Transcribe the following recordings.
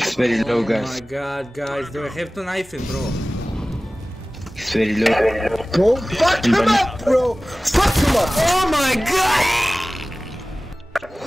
It's very low, Oh my god, guys, do I have to knife him, bro? It's very low. Bro, fuck him up, bro! Fuck him up! Oh my god!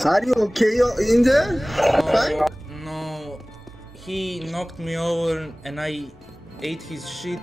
Are you okay in there? Fine? No, he knocked me over and I ate his shit.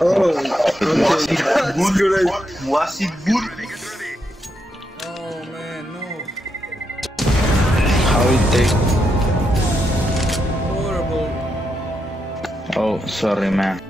Oh, okay. That's great. Was it good? Oh man, no. How it take? Oh, sorry, man.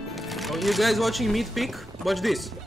Oh, you guys watching Meat Pick? Watch this.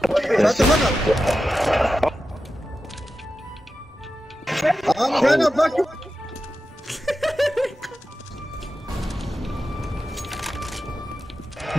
Oh, Up! I'm gonna fuck you!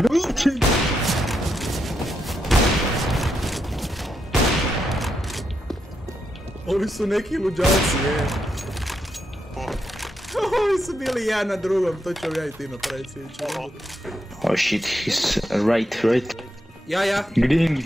Noob king! Ovi su neki luđaci, je. Ovi su bili ja na drugom, to ću ja i ti napraviti sljedeće. Oh shit, he's right, right. Ja, ja. Green.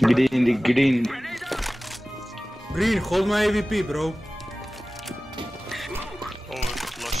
Green, the green. Green, hold my AVP, bro.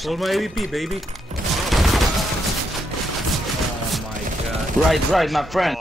Hold my AVP, baby. Oh my god. Right, right, my friend.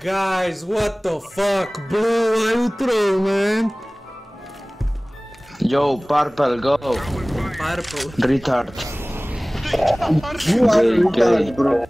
Guys, what the fuck, bro? Why you throw, man? Yo, purple, go. Purple. Retard. You are Gay, gay. bro.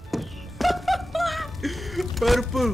Purple.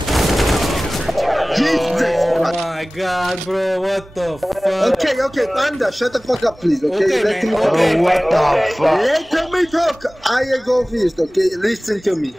Jesus! Oh my god, bro, what the fuck? Okay, okay, Panda, shut the fuck up, please, okay? Okay, Let man, me okay. Oh, what the fuck? Let me talk! I go first, okay? Listen to me.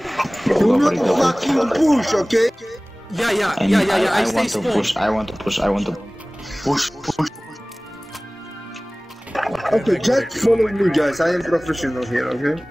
Do not fucking push, okay? Yeah, yeah, yeah, yeah, yeah, I, I, stay want to push, I want to push, I want to Push, push. Okay, just follow me, guys. I am professional here, okay?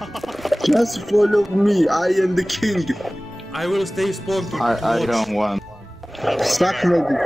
Just follow me. I am the king. I will stay spawn to I, I don't want. Suck my dick.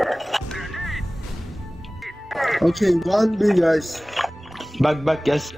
Okay, one B, guys. Back, back, yes.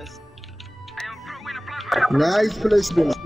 Nice placement.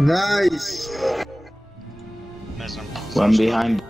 Nice. Ne. One behind.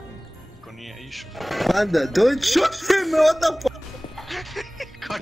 Kako nije išao. Panda, don't shoot him. What the fuck?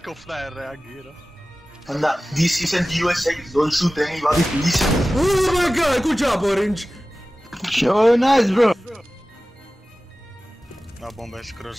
Kako frajer reagira? And that, this isn't USA. Don't shoot anybody, please. Oh my god, good job, Orange. Oh, nice, bro. Da, bomba je skroz.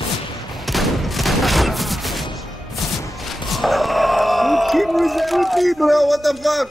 King with MVP, bro. What the fuck?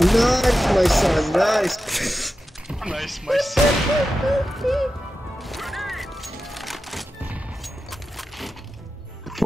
Nice, my son. Nice. Nice, my son.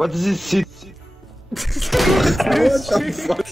What is this shit? What the fuck?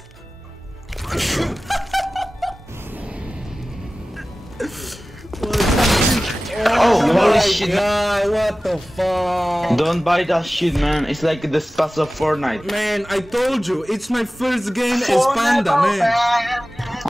Oh, holy shit. God, what the fuck? Don't buy that shit, man. It's like the spots of Fortnite. Man, I told you, it's my first game as Panda, man.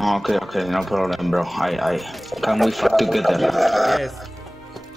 Oh, okay, okay, no problem, bro. I, I, can we fuck together? Yes.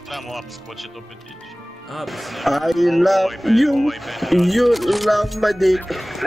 Trebamo ups, ko će dobiti ići. Ups. I love you. You love my dick.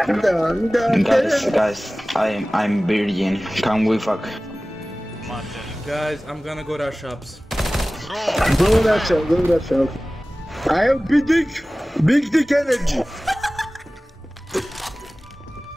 Dun, dun, Guys, guys, I'm, I'm virgin. Can we fuck? Mater. Guys, I'm gonna go rush shops. Go Russia, go Russia. I have big dick. Big dick energy.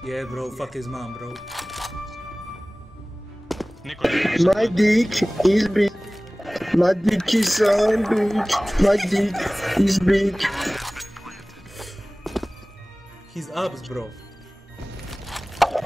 Yeah, bro, fuck his mom, bro. My dick is big. My dick is so big. My dick is big. He's ups, bro.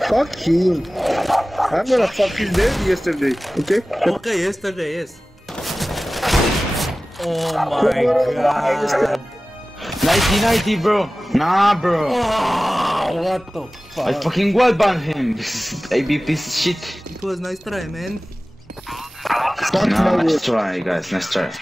Fuck him. I'm gonna fuck his dad yesterday, okay? Okay, yesterday, yes. Oh my god. 90 bro. Nah, bro. Oh, what the fuck? I fucking wallbang him. AB piece of shit. It was nice try, man. Fuck Nah, my nice try, guys. Nice try.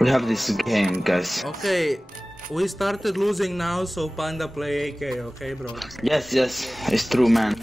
We have this game, guys. Okay, we started losing now, so Panda play AK, okay, bro? Yes, yes, it's true, man.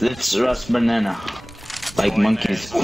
Let's rush banana. Like monkeys.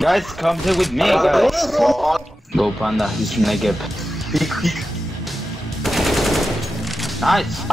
guys, come play with me, guys. Go panda, he's naked. Peek, peek. Nice.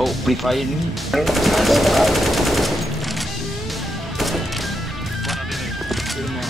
The- That is the one. Oh, pre-fire me? Buona diretta. Firmo.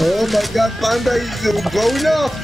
Oh my god, Panda is going off!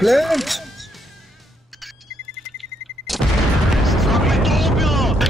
Plant!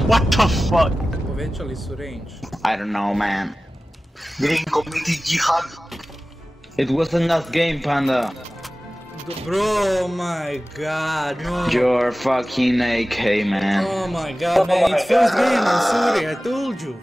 What the fuck? Eventually su range. I don't know, man. Green committee jihad. It was a nice game, Panda. Bro, oh my god, no. You're fucking AK, man. Oh my god, man, oh, it's first game, I'm sorry, I told you.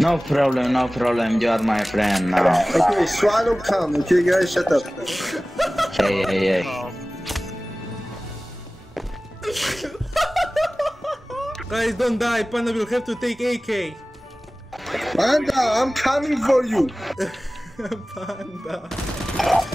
No problem, no problem. You are my friend now. Okay, swallow calm, okay guys, shut up. Hey, hey, hey. Guys, don't die, Panda will have to take AK. Panda, I'm coming for you! Panda.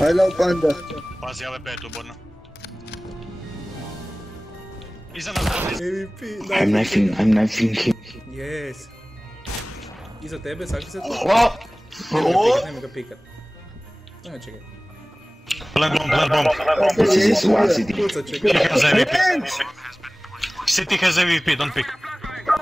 I love Panda. Pazi AWP tu, Borna. Iza nas dolazi. AVP, I'm knifing, I'm knifing him. Yes. Iza tebe, sakri se to. Oh! Nemoj ga pikat. Nemoj čekaj. Plant bomb, plant bomb. This is one CT. Pucat City čekaj. has AVP. Plant! CT has AVP, don't pick.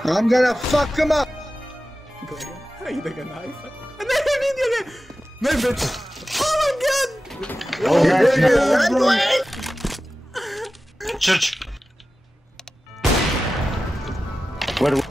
I'm gonna fuck him up! Ide ga najfa. A ne, vidio ga! Ne, bitch! Oh my god! Church. Where? Oh.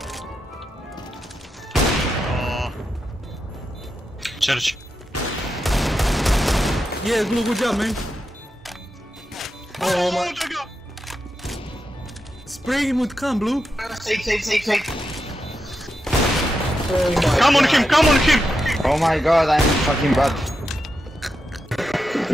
Uh, church. Yeah, blue, good job, man. Oh, oh my... Spray him with cum, blue. Safe, safe, safe, safe. Oh my Come on him, come on him! Oh my god, I'm fucking bad.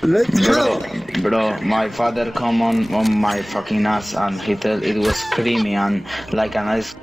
Let's Bro, go! bro, my father come on on my fucking ass and he tell it was creamy and like a nice.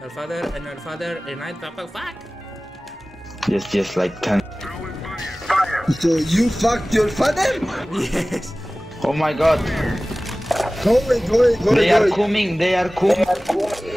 Your father and your father and I fuck fuck. Just, just like ten. So you fucked your father? Yes. Oh my god, Go away, go away, go they away, are go away. coming, they are coming.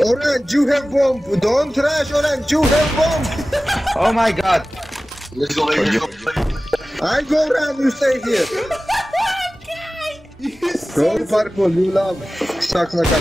Orange, you have bomb! Don't trash Orange, you have bomb! Oh my god. Let's go, let's go. I go around, you stay here! Go purple, you love. Suck like a...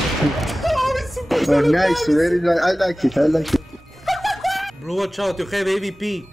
Oh, nice, very nice. I like it, I like it. Blue, watch out, you have AVP.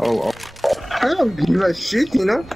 Oh, oh. I don't give a shit, you know?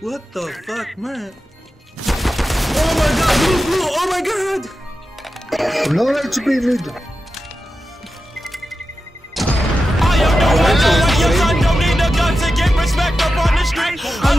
What the fuck, man? Oh my god, blue, blue, oh my god! No HP mid.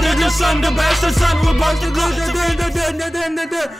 Under the sun, the bastard sun will bust the glow.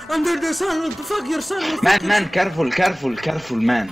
Under the sun, fuck your son. will Man, man, careful, careful, careful, man.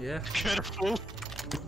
Yeah. Careful.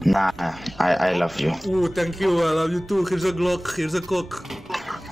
Nah, I, I love you. Oh, thank you. I love you too. Here's a Glock. Here's a cock.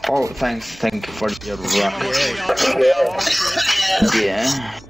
Oh, thanks, thank you for your rock. Yeah.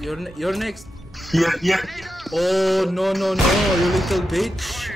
You're ne- you're next. Here, here. Oh no no no, you little bitch.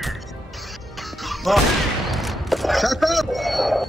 Shut up!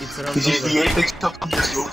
It's around This is the apex of this, bro.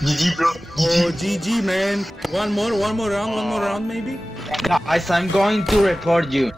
GG, bro. Oh GG man. One more, one more round, one more round maybe. Guys, I'm going to report you.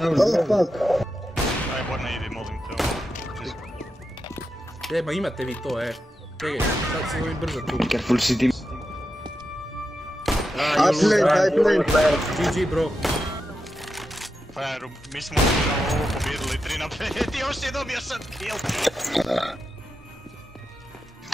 Oh fuck. Aj, Borna ide, molim te. E, ma imate vi to, e. Čekaj, sad se zovem brzo tu. Careful, CT. Ah, I you lose, played, I played. GG bro. Frajeru, mi smo upravo ovo pobjedili 3 na 5 i još si dobio sad kill.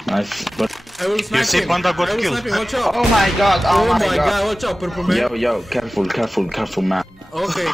Nice. But I will snipe see him. Panda got I will killed. snipe him, watch out. oh my god, oh, Oh my, my god. god, watch out, purple man. Yo, yo, careful, careful, careful, man. Okay.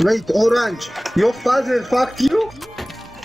Wait, Orange, your father fucked you?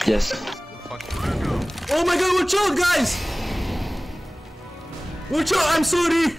Yes. Oh my god, watch out, guys! Watch out, I'm sorry!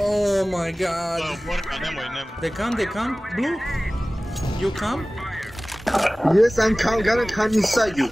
Oh my god. Evo, Borka, nemoj, nemoj. They come, they come. Blue? You come? Yes, I'm come, gonna come inside you.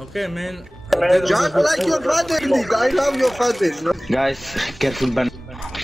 Okay, man. That Just like your sport. father. I love your father. No? Guys, careful, man.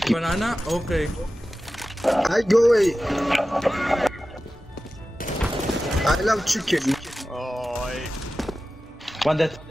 Keep Banana? Okay. I go away. I love chicken. Oj. one that.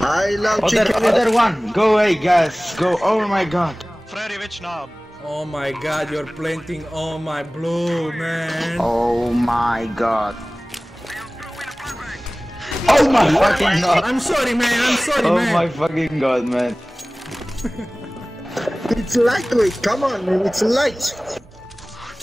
I love Oh, there, chicken. there one. Go away, guys. Go. Oh my god. Freddy, which knob? Oh my god, you're planting all my blue, man. Oh my god. Oh my fucking god. I'm sorry, man. I'm sorry, Oh man. Oh my fucking god, man. It's lightweight. Come on, man. It's light.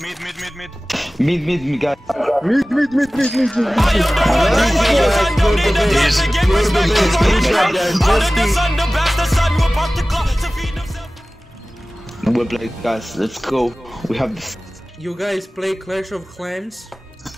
Mid, mid, mid, mid. Meet, meet me, guys. Meet, meet, meet, meet, meet, meet. We're playing, guys. Let's go. We have this. You guys play Clash of Clans?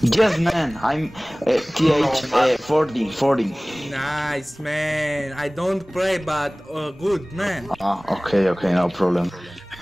Yes, man. I'm uh, TH uh, 40, 40. Nice, man. I don't play, but uh, good, man. Ah, okay, okay, no problem.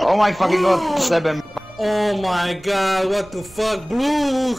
oh my fucking god, seven. Oh my god, what the fuck, Blue?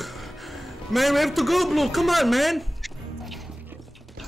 Man, we have to go, Blue. Come on, man.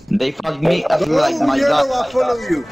They fucked me up like Oh, my yellow, god. I follow you.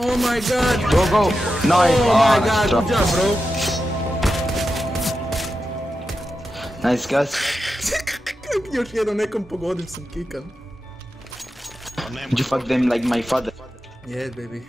Oh my god. Go, go. Nice. Oh my ah, god, stop. good job, bro. Nice, guys. Još jednom nekom pogodim sam kikan. You fuck them like my father. Yeah, baby.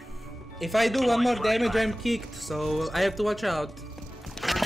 If I do one more damage, I'm kicked, so I have to watch out.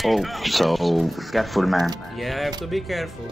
Oh, so careful, man. Yeah, I have to be careful.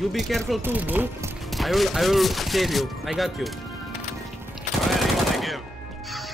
You be careful too, Blue. I will, I will save you. I got you. Freddy, you wanna give?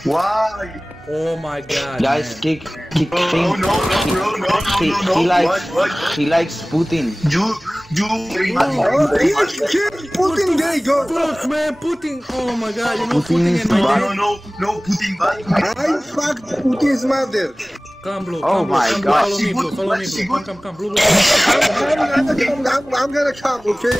Why? Oh my god. Guys, man. kick, kick Oh, him. no, no, no, no, no, He, no, no. he likes, What, what? he likes Putin. You, you very much. Oh, very he much. killed Putin. There you go. Fuck, man, Putin. Oh my god, you know Putin Putin is in my bad. No, head. no, no, Putin bad. I fucked Putin's mother. Come, Blue. Oh Come, Blue. my come, god. Blue. Follow me, Blue. Follow me, She Blue. Come, come, come, Blue. Blue. I'm, I'm, I'm, I'm gonna come, okay?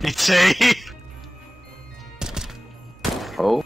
It's a... Oh,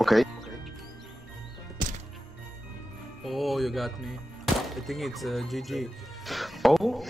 okay. Oh, you got me. I think it's uh, GG. Oh,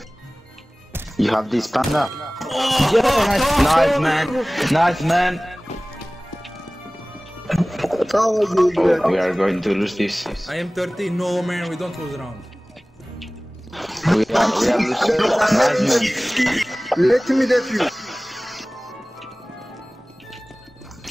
you have this panda. Yeah, nice, nice man, nice man. How was it? Oh, we are going to lose this. I am 13. No, man, we don't lose round. We are, we are losing. Nice man. Let me defuse.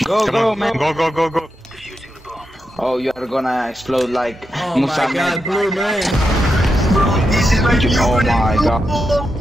Go, Come go, on, man. go, go, go, go. Oh, you are gonna explode like Oh my god, Muhammad. Blue, man. This is my Oh my god.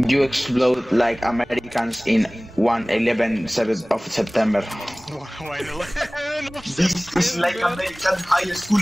God. You explode like Americans in 111 7th of September. Why no? no This is like American high school.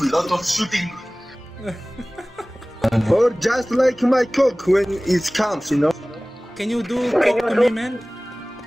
A lot of shooting. Or just like my cook when it comes, you know? Can you do coke to me, man?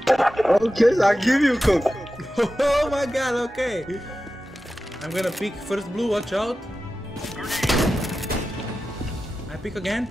Okay, I give you cook. oh my god, okay. I'm gonna pick first blue, watch out. I pick again.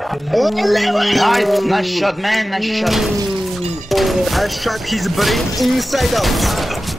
Oh, Nice, nice shot, man, nice shot. I shot his brain inside out.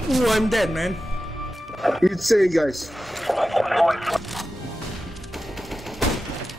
Ooh, I'm dead, man. It's a guys.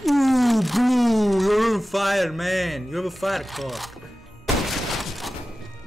Ooh, blue, you're on fire, man. You have a fire cock.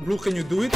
Blue, can you do it?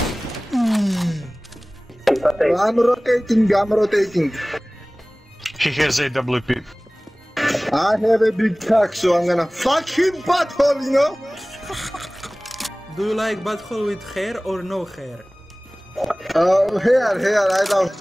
I'm rotating, I'm rotating. He has AWP. I have a big cock, so I'm gonna fuck him butthole, you know? Do you like butthole with hair or no hair? Uh, here, here, I don't.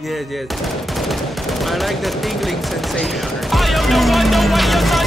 Yes, yes. I like the tingling sensation. I am the one, the way your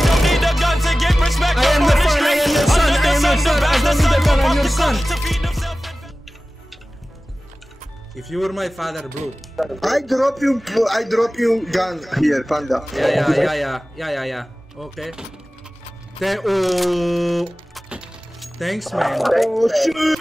If you were my father, Blue. I drop you, I drop you gun here, panda. Yeah, yeah, yeah, yeah, yeah, yeah, yeah. Okay. Th oh. Thanks, man. Oh shit!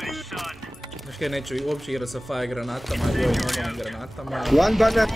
Znaš kaj, neću uopće igrati sa fire granatama, i ovim novim granatama. One banana.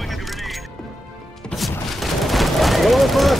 Oh fuck!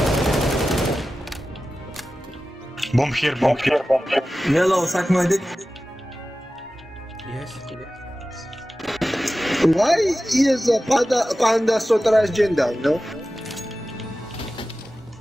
Bomb here, bomb here. Yellow, suck my dick. Yes. Why is a panda, panda so transgender, know?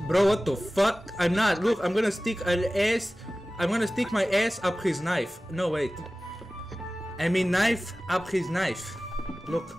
Bro, what the fuck? I'm not. Look, I'm gonna stick an ass. I'm gonna stick my ass up his knife. No, wait. I mean knife up his knife. Look.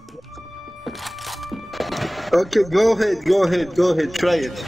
Okay, go ahead, go ahead, go ahead, try it.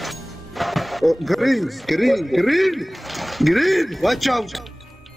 Oh, green, green, green, green, watch out.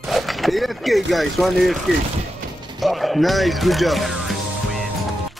AFK guys, one AFK. Nice, good job.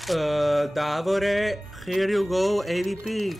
Uh, Davore, here you go, AVP.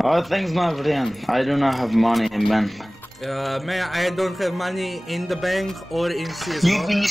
Oh, thanks, my friend. I do not have money, man. Uh, man, I don't have money in the bank or in You CSGO. really?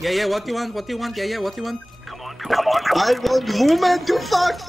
Yeah, yeah, what you want, what you want, yeah, yeah, what you want? Come on, come on, come on. I want woman to fuck.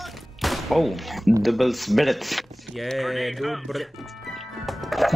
Oh, double spirit. Yeah, dude, br-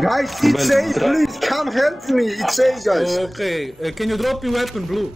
Guys, it Well, says, please come help me. It says, guys. Okay, uh, can you drop your weapon, Blue?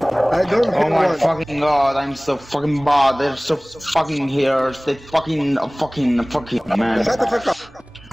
I don't Oh my one. fucking god, I'm so fucking bad. They're so fucking here. They fucking, fucking, fucking, man. Shut the fuck up.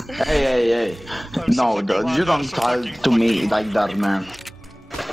Hey, hey, hey. No, dude, you don't talk to me like that, man.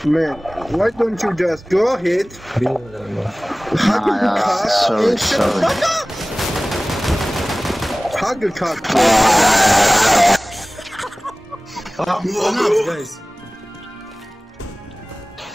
Man, why don't you just go ahead, hug Nah, yeah, cock, sorry, and shut the sorry. fuck up? Hug the cock. Enough, guys.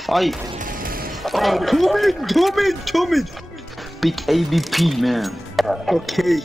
I Two mid, two mid, two mid. pick ABP, man. Okay.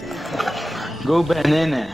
Go banana.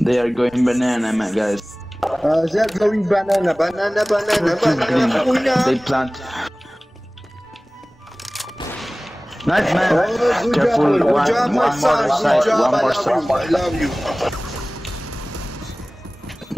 They are going banana, man, guys. Uh, they're going banana, banana, banana, banana. They plant. Nice, Oh, good Careful, job, one, job, one more son. side, Good job, one I more love you. I side. love you.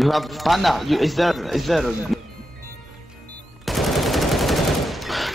You have panda. You is there? Is there?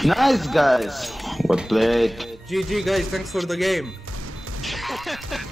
Nice, guys. Well played. GG, guys, thanks for the game.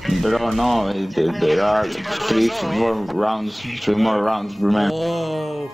Bro, no, there, there are three more rounds, three more rounds, man. Oh,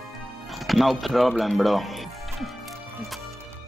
No problem, bro.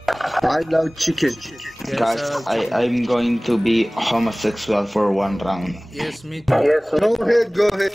I love chicken. yes, Guys, uh, I, I'm going to be homosexual for one round. yes, me too. Yes, Go ahead, go ahead.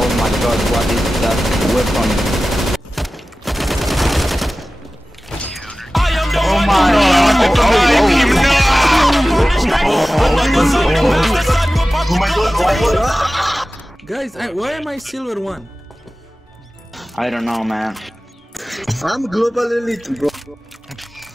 Oh my god, what is that weapon? Guys, I, why am I silver one? I don't know, man. I'm global elite, bro.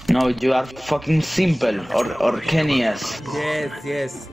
No, you are fucking s1mple or or KennyS. Yes, yes.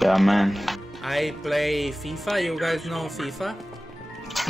Yeah, man. I play FIFA. You guys know FIFA?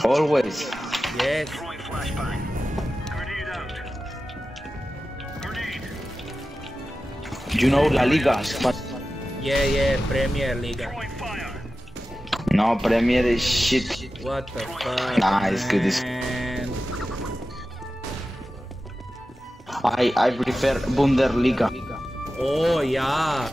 Always. Yes. You know La Liga. Yeah, yeah. Premier League. No, Premier is shit. What the fuck? Nah, it's good, it's- I I prefer Bundesliga Oh yeah.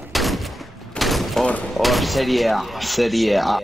or or Serie A. Serie A.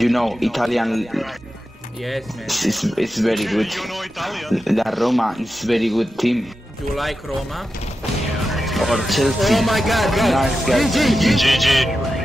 You know, Italian Yes, man. is is very good. You know Italian? La Roma is very good team. You like Roma? Or Chelsea. Oh my God, guys. Nice guys. GG.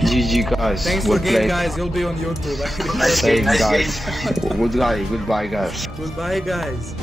GG guys. Thanks for game, guys. You'll be on YouTube. Nice Same game, nice guys. game. Goodbye, goodbye guys. Goodbye, guys.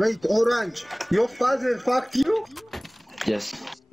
Wait, orange. Your father fucked you? Yes.